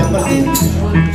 养不了。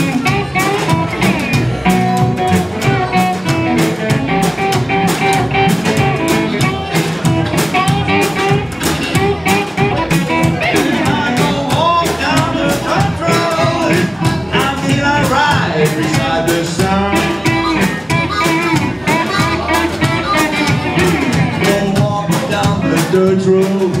Dirt road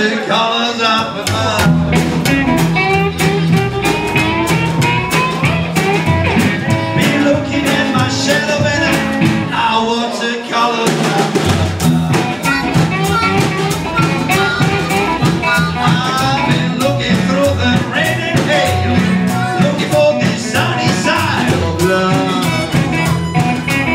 looking